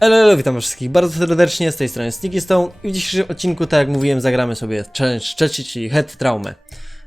Elo, witam wszystkich bardzo serdecznie, z tej strony Sticky Stone i w dzisiejszym odcinku, tak jak mówiłem, zagramy sobie challenge trzeci, czyli Head Traumę.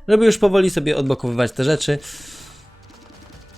Żeby już powoli sobie odblokowywać te rzeczy.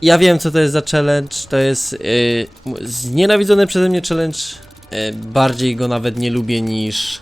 Ja wiem, co to jest za challenge, to jest yy, znienawidzony przeze mnie challenge, yy, bardziej go nawet nie lubię niż...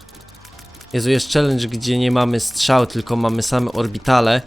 Jezu, jest challenge, gdzie nie mamy strzał, tylko mamy same orbitale.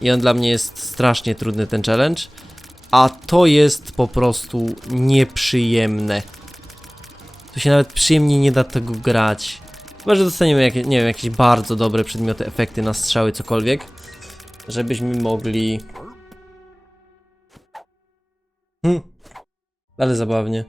I on dla mnie jest strasznie trudny, ten challenge. A to jest po prostu nieprzyjemne. Tu się nawet przyjemnie nie da tego grać. Chyba, że dostaniemy jakieś, nie wiem, jakieś bardzo dobre przedmioty, efekty na strzały, cokolwiek. Żebyśmy mogli... Hmm. Ale zabawnie.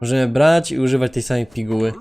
Możemy brać i używać tej samej piguły.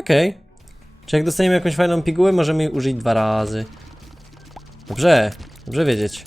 Okej. Czy jak dostaniemy jakąś fajną pigułę, możemy jej użyć dwa razy. Dobrze, dobrze wiedzieć.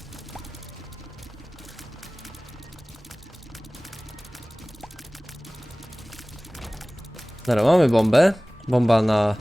Dobra, mamy bombę. Bomba na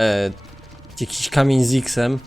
e, jakiś kamień z X-em.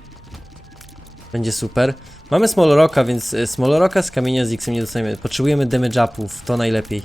Będzie super. Mamy Small Rocka, więc e, Small Rocka z kamienia z X-em nie dostaniemy. Potrzebujemy damage upów, to najlepiej.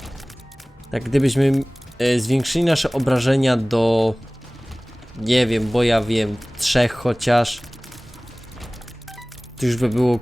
Tak, gdybyśmy e, zwiększyli nasze obrażenia do... Nie wiem, bo ja wiem, trzech chociaż. To już by było...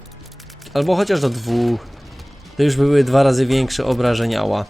Albo chociaż do dwóch. To już by były dwa razy większe obrażenia, ała.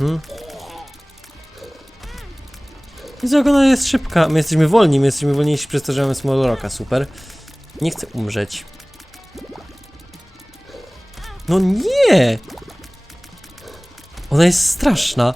Mhm. Jezu, jak ona jest szybka. My jesteśmy wolni, my jesteśmy wolniejsi przez to, że mamy Small Rocka, super. Nie chcę umrzeć. No nie! Ona jest straszna.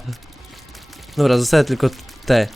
Dobra, zostały tylko te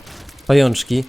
pajączki.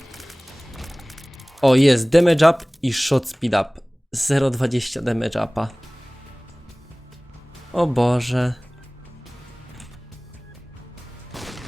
O, jest damage up i shot speed up. 0,20 damage upa. O Boże.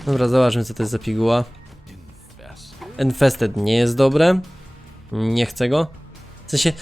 Dobra, zobaczmy co to jest za piguła. Infested nie jest dobre. Nie chcę go. W sensie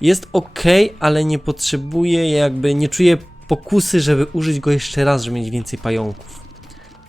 jest ok, ale nie potrzebuję jakby, nie czuję pokusy, żeby użyć go jeszcze raz, żeby mieć więcej pająków.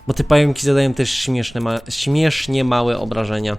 Bo te pająki zadają też śmieszne, ma śmiesznie małe obrażenia.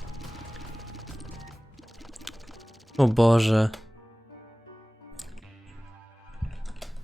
O Boże.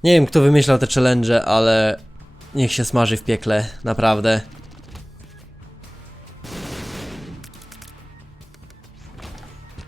Nie wiem kto wymyślał te challenge, ale niech się smaży w piekle, naprawdę.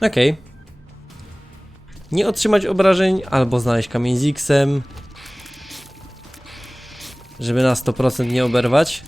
Okej. Nie otrzymać obrażeń, albo znaleźć kamień z X-em. Żeby na 100% nie oberwać.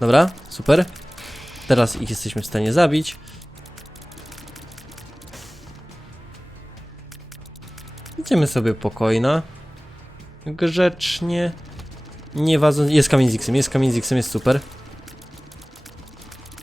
Dobra, super. Teraz ich jesteśmy w stanie zabić. Idziemy sobie pokojna. Grzecznie. Nie wadząc. Jest kamień z X-em, jest kamień z X-em, jest super.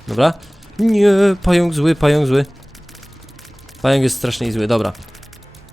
Dobra. Nie, pająk zły, pająk zły. Pająk jest strasznie zły, dobra.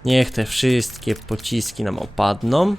Niech te wszystkie pociski nam opadną.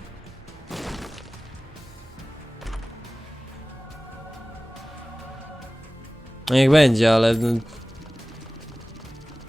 No niech będzie, ale...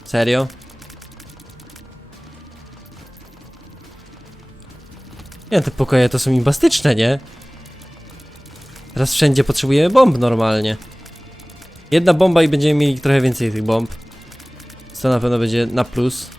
Serio? Nie, te pokoje to są imbastyczne, nie? Teraz wszędzie potrzebujemy bomb normalnie. Jedna bomba i będziemy mieli trochę więcej tych bomb. Co na pewno będzie na plus.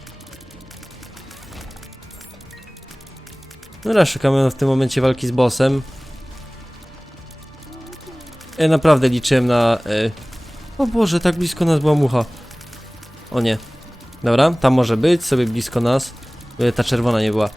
Dobra, szukamy w tym momencie walki z bossem. Ja naprawdę liczyłem na... Y... O Boże, tak blisko nas była mucha. O nie. Dobra, tam może być, sobie blisko nas. Byle ta czerwona nie była.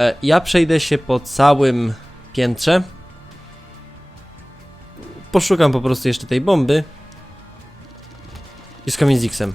E, ja przejdę się po całym piętrze. Poszukam po prostu jeszcze tej bomby. I z kamień z X-em.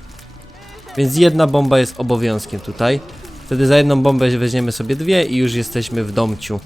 Więc jedna bomba jest obowiązkiem tutaj. Wtedy za jedną bombę weźmiemy sobie dwie i już jesteśmy w domciu.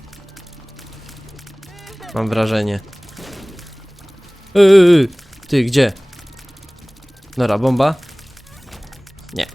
Mam wrażenie. Yy, ty, gdzie? Dobra, bomba. Nie.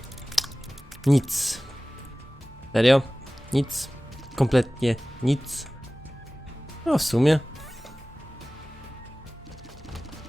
Nic. Serio? Nic. Kompletnie nic. No w sumie.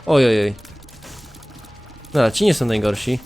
Oj, oj, oj. Dobra, ci nie są najgorsi.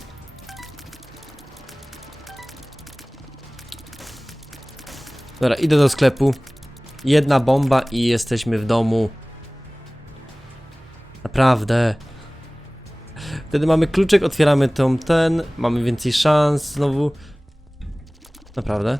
Dobra, idę do sklepu. Jedna bomba i jesteśmy w domu. Naprawdę. Wtedy mamy kluczyk, otwieramy tą ten, mamy więcej szans znowu. Naprawdę.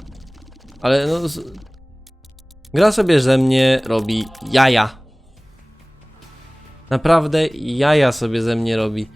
Ale no... Gra sobie ze mnie robi jaja. Naprawdę jaja sobie ze mnie robi.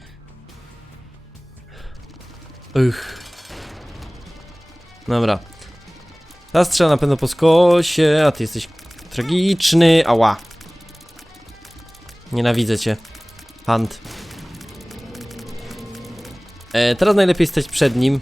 Ych. Dobra. Teraz trzeba na pewno po skosie, a ty jesteś tragiczny. Ała. Nienawidzę cię. Hand. E, teraz najlepiej stać przed nim.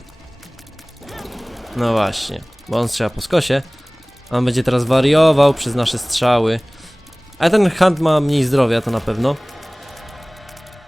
No właśnie, bo on strzela po skosie. On będzie teraz wariował przez nasze strzały. A ten hand ma mniej zdrowia, to na pewno.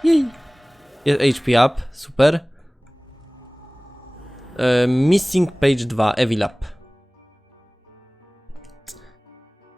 Jej. Jest HP up, super. E, missing page 2, Evil up.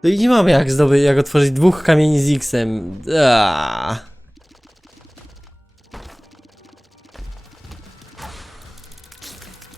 No i nie mamy jak zdobyć, jak otworzyć dwóch kamieni z X-em. Aaaa.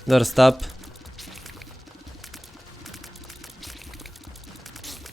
Doorstop.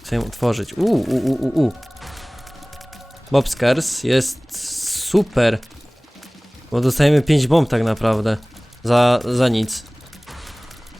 Chcę ją otworzyć. Uuu, uuu, uuu, uuu. Bobskars jest super. Bo dostajemy 5 bomb tak naprawdę. Za, za nic.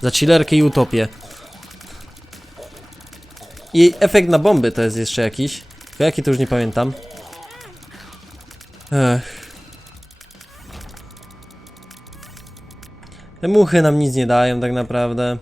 Za chillerkę i utopię. I efekt na bomby to jest jeszcze jakiś. Tylko jaki to już nie pamiętam. Ech. Te muchy nam nic nie dają tak naprawdę.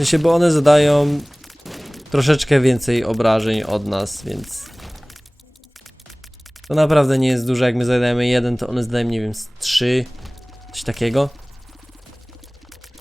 Sensie, bo one zadają troszeczkę więcej obrażeń od nas, więc... To naprawdę nie jest dużo, jak my zadajemy jeden, to one zadają, nie wiem, z 3, coś takiego.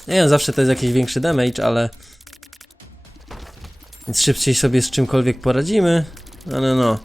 Nie wiem, zawsze to jest jakiś większy damage, ale... Więc szybciej sobie z czymkolwiek poradzimy, ale no...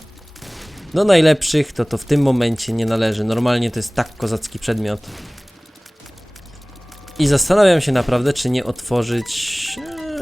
Do najlepszych to to w tym momencie nie należy. Normalnie to jest tak kozacki przedmiot. I zastanawiam się naprawdę, czy nie otworzyć...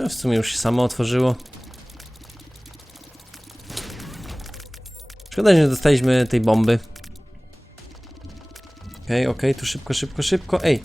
W sumie już się samo otworzyło. Szkoda, że nie dostaliśmy tej bomby. Okej, okay, okej, tu szybko, szybko, szybko. Ej!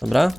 Dobra.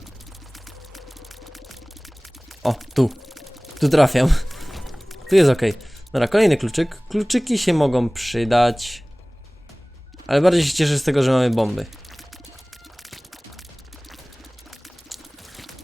O, tu. Tu trafiam. Tu jest okej. Dobra, kolejny kluczyk. Kluczyki się mogą przydać. Ale bardziej się cieszę z tego, że mamy bomby.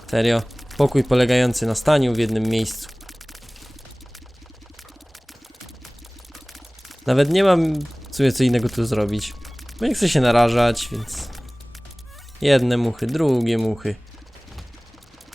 Serio. Pokój polegający na staniu w jednym miejscu. Nawet nie mam w sumie co innego tu zrobić. Bo nie chcę się narażać, więc... Jedne muchy, drugie muchy.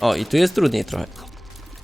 O, i tu jest trudniej trochę.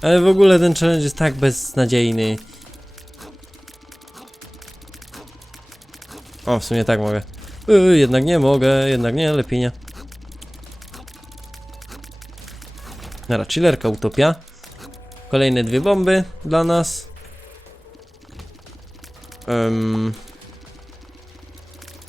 Ale w ogóle ten challenge jest tak beznadziejny. O, w sumie tak mogę. Yy, jednak nie mogę, jednak nie, lepiej nie. Dobra, chillerka utopia. Kolejne dwie bomby dla nas. Um.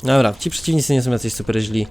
Dobra, ci przeciwnicy nie są jacyś super źli.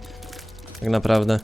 Tak naprawdę.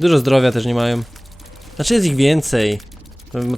Dużo zdrowia też nie mają. Znaczy jest ich więcej.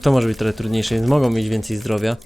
To może być trochę trudniejsze, więc mogą mieć więcej zdrowia.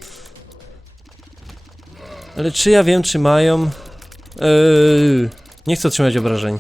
Ale czy ja wiem, czy mają... Yy, nie chcę otrzymać obrażeń.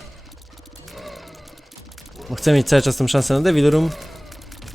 Bo chcę mieć cały czas tą szansę na Devil Room.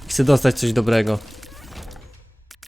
I Chcę dostać coś dobrego.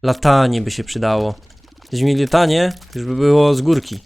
Latanie by się przydało. Gdybyśmy mieli latanie, to już by było z górki.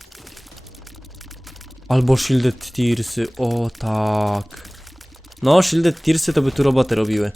Albo Shielded Tearsy, o tak. No, Shielded Tearsy to by tu roboty robiły.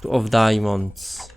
Tu of Diamonds.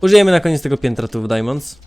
Użyjemy na koniec tego piętra tu w Diamonds.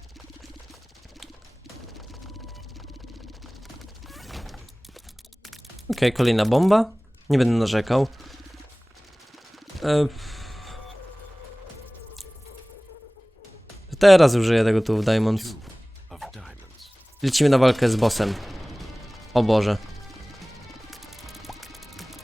Okej, kolejna bomba. Nie będę narzekał. E... Teraz użyję tego tu w diamonds. Lecimy na walkę z bossem. O Boże.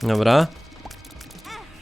Dobra.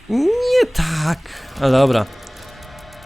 Nie tak. Ale dobra.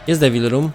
Jest Devil Room.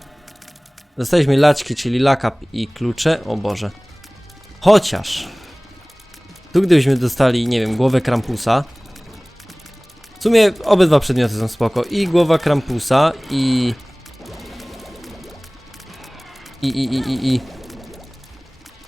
Dostaliśmy laczki, czyli lakap i klucze. O Boże. Chociaż. Tu gdybyśmy dostali, nie wiem, głowę Krampusa. W sumie obydwa przedmioty są spoko. I głowa Krampusa i... I, i, i, i, i...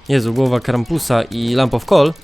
Jezu, głowa Krampusa i Lamp of Coal.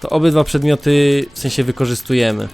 To obydwa przedmioty w sensie wykorzystujemy.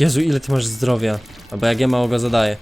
Jezu, ile ty masz zdrowia? Albo jak ja mało go zadaję.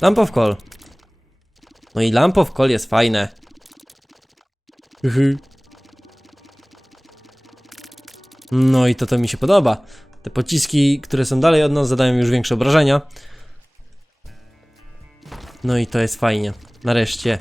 Lamp of Coal. No i Lamp of Call jest fajne. Mhm. No i to to mi się podoba. Te pociski, które są dalej od nas, zadają już większe obrażenia. No i to jest fajnie. Nareszcie.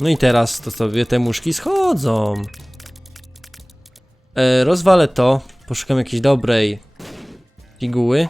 No i teraz to sobie te muszki schodzą. E, rozwalę to. Poszukam jakiejś dobrej piguły.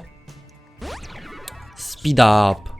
Speed up.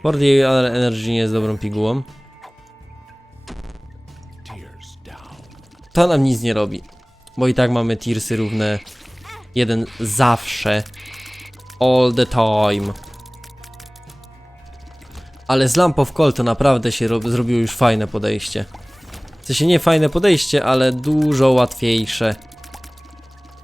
40 Energy nie jest dobrą pigułą. To nam nic nie robi. Bo i tak mamy tirsy równe. Jeden zawsze. All the time. Ale z Lamp of Call to naprawdę się rob- zrobiło już fajne podejście. W sensie nie fajne podejście, ale dużo łatwiejsze.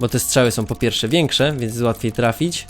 Bo te strzały są po pierwsze większe, więc jest łatwiej trafić.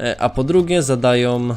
E, A po drugie zadają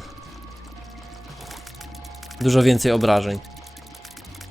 dużo więcej obrażeń.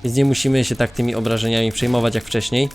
Więc nie musimy się tak tymi obrażeniami przejmować jak wcześniej.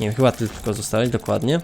Nie wiem, chyba tylko zostałeś, dokładnie.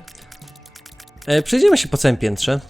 E, przejdziemy się po całym piętrze.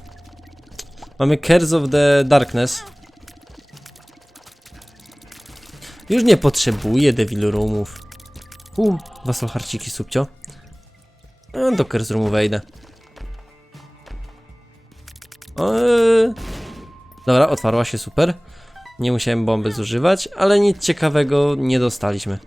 Mamy Curse of the Darkness. Już nie potrzebuję Devil Roomów. U, wasolharciki subcio. No, do Curse Roomu wejdę. Eee. Dobra, otwarła się, super. Nie musiałem bomby zużywać, ale nic ciekawego nie dostaliśmy.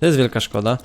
To jest wielka szkoda.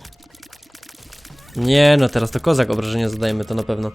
Nie, no teraz to kozak, obrażenia zadajemy to na pewno.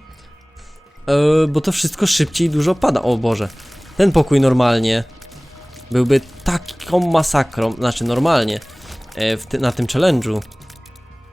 Eee, bo to wszystko szybciej dużo pada. O Boże. Ten pokój normalnie byłby taką masakrą, znaczy normalnie e, ty, na tym challenge'u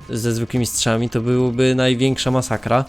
ze zwykłymi strzałami to byłoby największa masakra.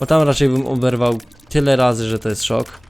Bo tam raczej bym oberwał tyle razy, że to jest szok.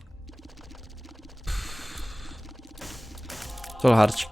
Solharcik.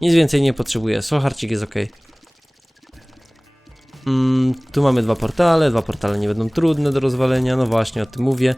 Nic więcej nie potrzebuję. Solharcik jest ok. Mm, tu mamy dwa portale. Dwa portale nie będą trudne do rozwalenia. No właśnie, o tym mówię.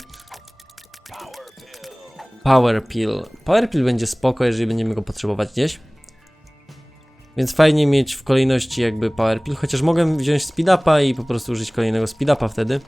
Power Pill. Power Pill będzie spoko, jeżeli będziemy go potrzebować gdzieś. Więc fajnie mieć w kolejności jakby Power Pill, chociaż mogę wziąć Speed Upa i po prostu użyć kolejnego Speed Upa wtedy.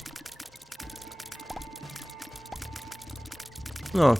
No.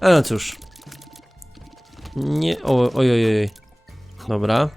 Ale no cóż. Nie, o, oj, oj, oj. Dobra.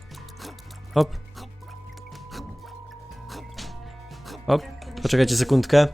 Hop. Hop. Poczekajcie sekundkę.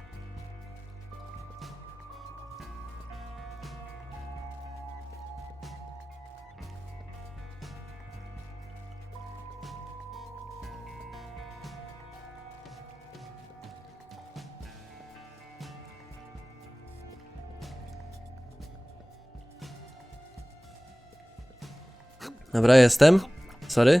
Dobra, jestem. Sorry.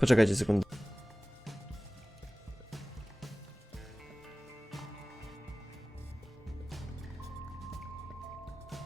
Poczekajcie sekundę.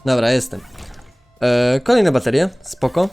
Dobra, jestem. E, kolejne baterie, spoko.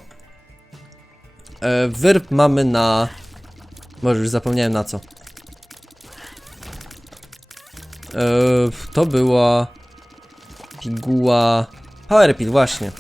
E, wyrb mamy na... Może już zapomniałem na co. E, to była... Piguła... Power Pil, właśnie.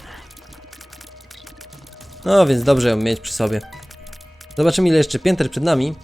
No, więc dobrze ją mieć przy sobie. Zobaczymy ile jeszcze pięter przed nami.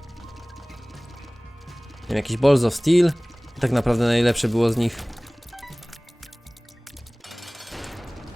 Wiem, jakiś Balls of Steel. Tak naprawdę najlepsze było z nich.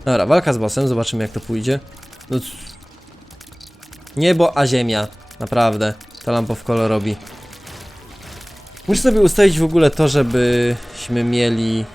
Dobra, walka z bossem, zobaczymy jak to pójdzie. No, Niebo, a ziemia. Naprawdę. Ta lampa w kolor robi. Muszę sobie ustawić w ogóle to, żebyśmy mieli...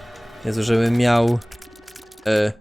Jezu, żebym miał... E,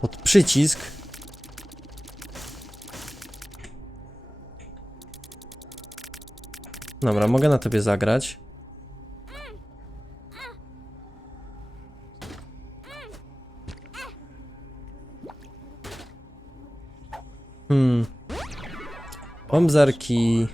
pod przycisk Dobra, mogę na tobie zagrać. Hmm. Bombzarki.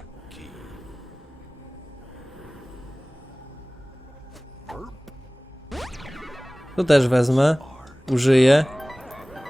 To też wezmę. Użyję.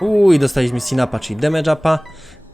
Uuu, i dostaliśmy Sinapa, czyli Damage Upa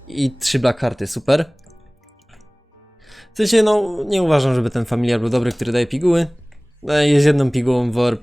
i trzy Black Karty, super. W sensie, no, nie uważam, żeby ten familiar był dobry, który daje piguły. No, Jest jedną pigułą wor...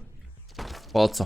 Po co?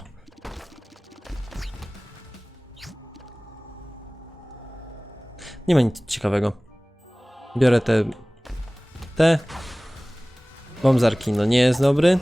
Nie ma nic ciekawego. Biorę te... Te... Bombzarki, no nie jest dobry.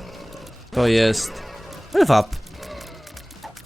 To jest... Elwap.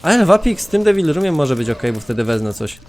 A Elwapik z tym Devil Roomiem może być ok, bo wtedy wezmę coś.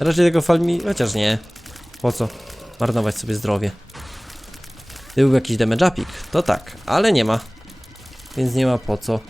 Raczej tego falmi... chociaż nie. Po co? Marnować sobie zdrowie. Gdyby był jakiś damage upik, to tak, ale nie ma. Więc nie ma po co.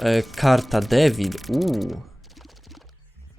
E, karta Devil, uuu.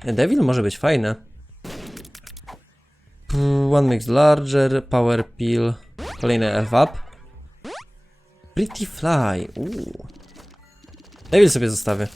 Devil może być fajne. Mm, One makes larger, power pill, kolejny F-up. Pretty fly, uuu. Devil sobie zostawię.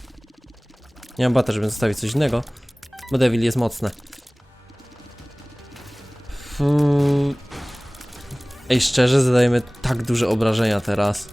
Nie mam bata, żeby zostawić coś innego, bo Devil jest mocne. Fuuu. Ej, szczerze, zadajemy tak duże obrażenia teraz.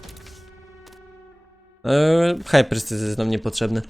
Eee, Hypersty jest nam niepotrzebny.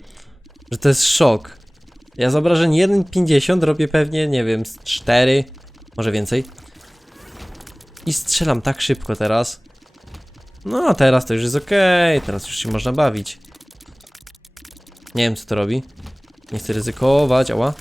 Że to jest szok. Ja z obrażeń 1,50 robię pewnie, nie wiem, z 4, może więcej. I strzelam tak szybko teraz. No, teraz to już jest ok, teraz już się można bawić. Nie wiem, co to robi. Nie chcę ryzykować, ała.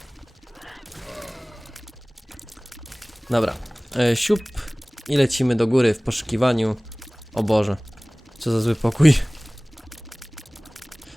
Dobra. E, siup. I lecimy do góry w poszukiwaniu. O Boże. Co za zły pokój.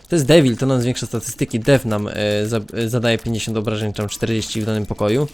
To jest Devil, to nam zwiększa statystyki. Dev nam e, za, e, zadaje 50 obrażeń, tam 40 w danym pokoju.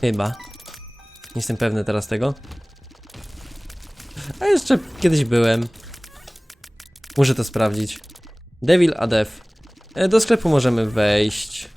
Chyba. Nie jestem pewny teraz tego. A jeszcze kiedyś byłem. Muszę to sprawdzić. Devil a Dev. E, do sklepu możemy wejść.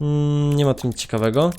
Mm, nie ma tu nic ciekawego.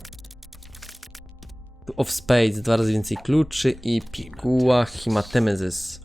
Of Spades, dwa razy więcej kluczy i piguła Himatemezys.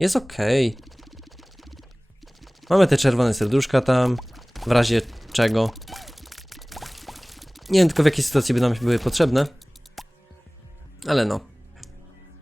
Jest ok. Mamy te czerwone serduszka tam, w razie czego. Nie wiem tylko w jakiej sytuacji by nam były potrzebne. Ale no.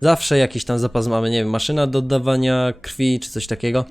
Zawsze jakiś tam zapas mamy, nie wiem, maszyna do oddawania krwi czy coś takiego.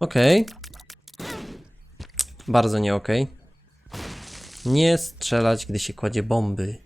Okej. Bardzo nie okej. Nie strzelać, gdy się kładzie bomby.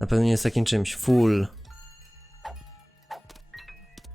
Na pewno nie jest takim czymś. Full.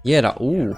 Jera, uuu.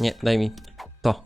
Nie, daj mi. To.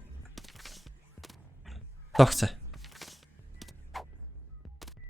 To chcę.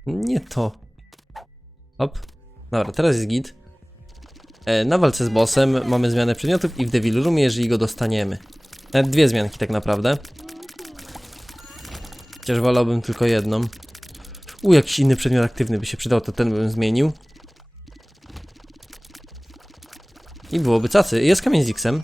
Nie to. Hop. Dobra, teraz jest git. E, na walce z bossem mamy zmianę przedmiotów i w Devil Roomie, jeżeli go dostaniemy. Nawet dwie zmianki tak naprawdę. Chociaż wolałbym tylko jedną. U, jakiś inny przedmiot aktywny by się przydał, to ten bym zmienił. I byłoby cacy. Jest kamień z X-em.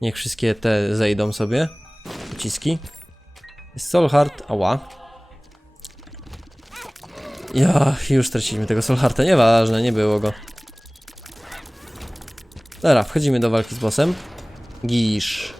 Niech wszystkie te zejdą sobie. Uciski. Jest Soul Heart. Ała. Ja, już straciliśmy tego Soul Hearta. Nieważne, nie było go. Dobra, wchodzimy do walki z bossem. Gisz.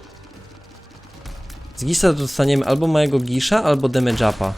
Z Gisza dostaniemy albo małego Gisza, albo damage upa.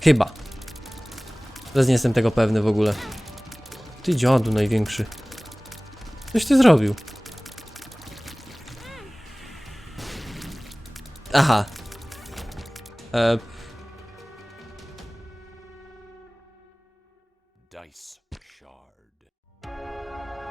Chyba. Teraz nie jestem tego pewny w ogóle. Ty dziadu największy. Coś ty zrobił. Aha. E,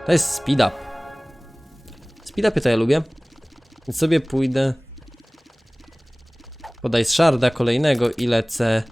to jest speed up. Speed upy to ja lubię. Więc sobie pójdę. Podaj z sharda kolejnego i lecę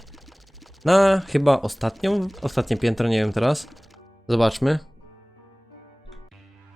na chyba ostatnią, ostatnie piętro, nie wiem teraz. Zobaczmy.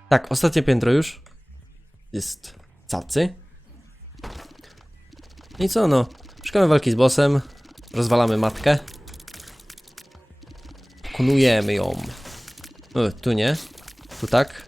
Tak, ostatnie piętro już. Jest cacy. I co no? Szukamy walki z bossem. Rozwalamy matkę. Pokonujemy ją. O, tu nie. Tu tak.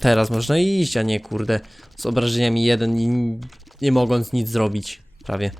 Teraz można iść, a nie kurde. Z obrażeniami jeden i nie mogąc nic zrobić. Prawie.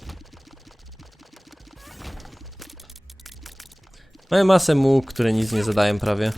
Mamy masę muł, które nic nie zadają prawie.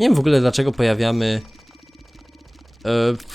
Nie wiem w ogóle dlaczego pojawiamy e,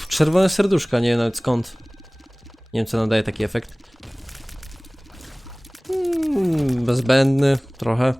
czerwone serduszka, nie wiem nawet skąd. Nie wiem co nadaje taki efekt. chyba zbędny trochę.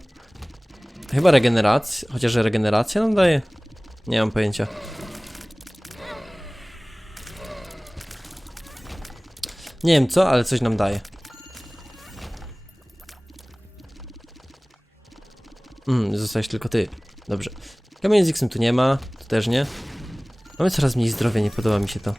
Chyba regeneracja, chociaż regeneracja nam daje? Nie mam pojęcia. Nie wiem co, ale coś nam daje. Mm, zostałeś tylko ty. Dobrze. Kamień z X-em tu nie ma, tu też nie. Mamy coraz mniej zdrowia, nie podoba mi się to.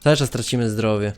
Cały czas tracimy zdrowie.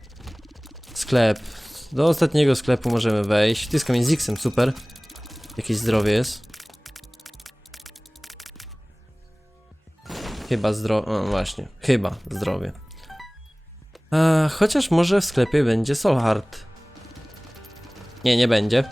Sklep. Do ostatniego sklepu możemy wejść. Tu jest kamień z X-em, super. Jakieś zdrowie jest. Chyba zdrowie. O, właśnie. Chyba zdrowie. A, chociaż może w sklepie będzie Solhard. Nie, nie będzie.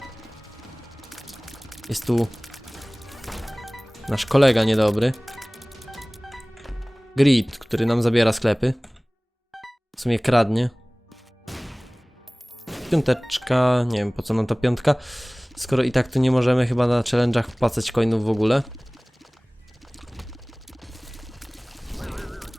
Jest tu nasz kolega niedobry. Grid, który nam zabiera sklepy. W sumie kradnie. Piąteczka, nie wiem po co nam ta piątka. Skoro i tak tu nie możemy chyba na challenge'ach wpłacać coinów w ogóle.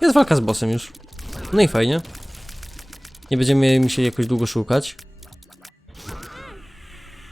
Jest walka z bossem już. No i fajnie. Nie będziemy musieli jakoś długo szukać.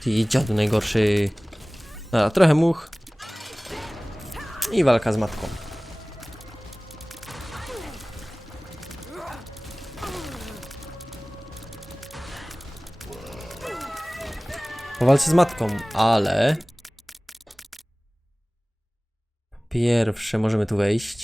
Ty dziadu najgorszy. A, trochę much. I walka z matką. Po walce z matką, ale... Pierwsze możemy tu wejść.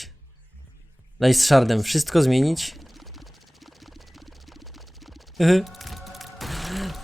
Daj z szardem wszystko zmienić.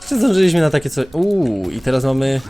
Czy zdążyliśmy na takie coś? Uuu, i teraz mamy...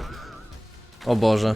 O Boże.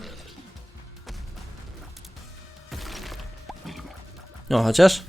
No, chociaż...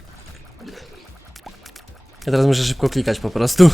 Ja teraz muszę szybko klikać po prostu.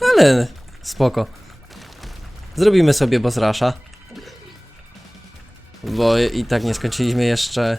Ale spoko. Zrobimy sobie boss rusha. Bo i tak nie skończyliśmy jeszcze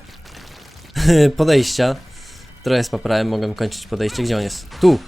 podejścia. Trochę spaprałem, mogłem kończyć podejście. Gdzie on jest? Tu!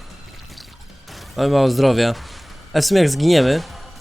Mamy mało zdrowia. A w sumie jak zginiemy,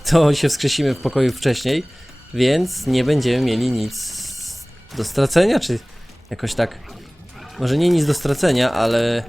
to się wskrzesimy w pokoju wcześniej, więc nie będziemy mieli nic do stracenia, czy jakoś tak. Może nie nic do stracenia, ale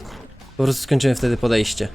po prostu skończymy wtedy podejście.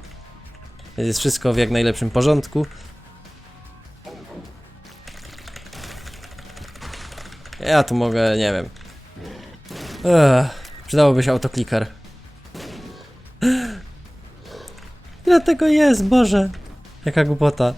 Więc jest wszystko w jak najlepszym porządku. Ja tu mogę, nie wiem. Ech, przydałoby się autokliker. Ile tego jest, Boże? Jaka głupota.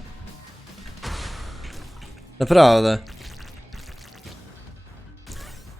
Naprawdę.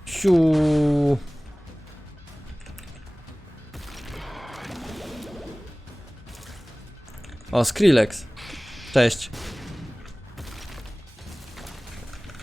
Siu. O, Skrillex. Cześć.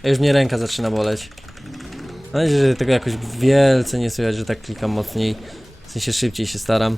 Już mnie ręka zaczyna boleć. Mam nadzieję, że tego jakoś wielce nie słychać, że tak klikam mocniej. W sensie szybciej się staram.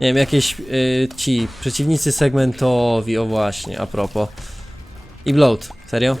Nie wiem, jakieś y, ci przeciwnicy segmentowi, o właśnie, a propos. I bloat, serio?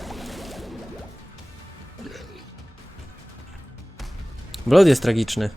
Bloat jest tragiczny.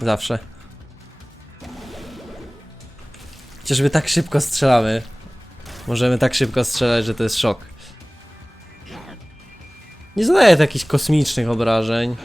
Zawsze. Chociażby tak szybko strzelamy. Możemy tak szybko strzelać, że to jest szok. Nie zadaję jakichś kosmicznych obrażeń.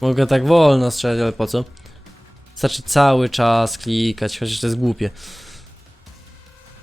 Mogę tak wolno strzelać, ale po co? Wystarczy cały czas klikać, chociaż to jest głupie.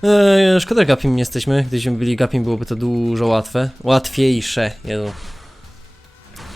Eee, szkoda, Gapim nie jesteśmy. Gdybyśmy byli Gapim, byłoby to dużo łatwe. Łatwiejsze. Jezu.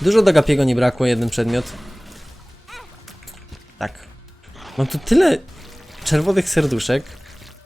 Dużo do Gapiego nie brakło, jeden przedmiot. Tak. Mam tu tyle czerwonych serduszek,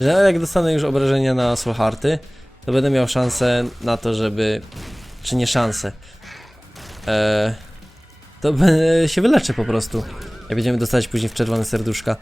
że jak dostanę już obrażenia na Soulhearty, to będę miał szansę na to, żeby... Czy nie szansę. Eee, to się wyleczę po prostu. Jak będziemy dostać później w czerwone serduszka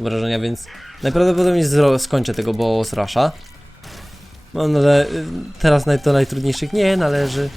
obrażenia, więc najprawdopodobniej skończę tego boss rusha. No, no ale y, teraz naj- do najtrudniejszych nie należy.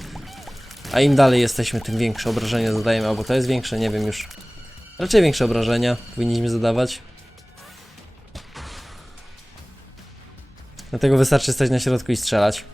A im dalej jesteśmy, tym większe obrażenia zadajemy, albo to jest większe, nie wiem już. Raczej większe obrażenia powinniśmy zadawać. Dlatego wystarczy stać na środku i strzelać.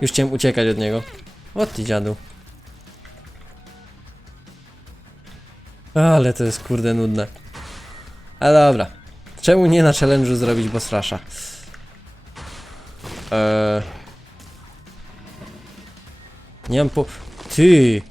Już chciałem uciekać od niego. O ty dziadu. Ale to jest kurde nudne. Ale dobra. Czemu nie na challenge'u zrobić boss rusha? Eee... Nie mam po... Ty!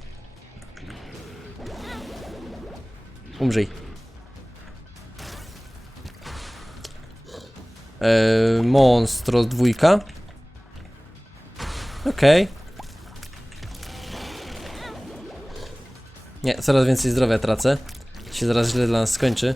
Umrzyj. Eee, Monstros dwójka. Okej. Nie, coraz więcej zdrowia tracę. Się zaraz źle dla nas skończy.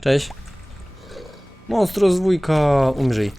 Cześć. Monstros dwójka, umrzyj.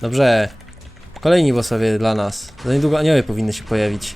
Dobrze. Kolejni bossowie dla nas. Za niedługo anioły powinny się pojawić.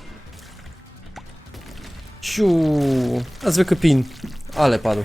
Siu. A zwykły pin. Ale padł.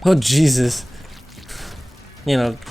O Jesus. Nie no.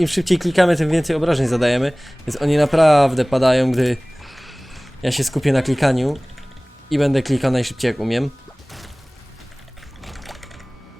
Im szybciej klikamy, tym więcej obrażeń zadajemy. Więc oni naprawdę padają, gdy ja się skupię na klikaniu. I będę klikał najszybciej jak umiem.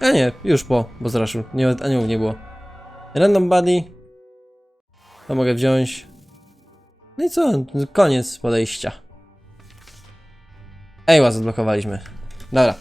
A nie, już po, bo zraszył. Nie, aniołów nie było. Random body. To mogę wziąć. No i co? Koniec podejścia. Ejła odblokowaliśmy. Dobra.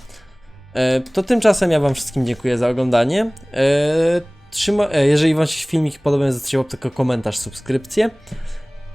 E, to tymczasem ja wam wszystkim dziękuję za oglądanie. E, trzyma, e, jeżeli wam się filmik podobał, zostawcie łapkę, komentarz, subskrypcję.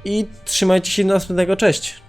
I trzymajcie się do następnego. Cześć!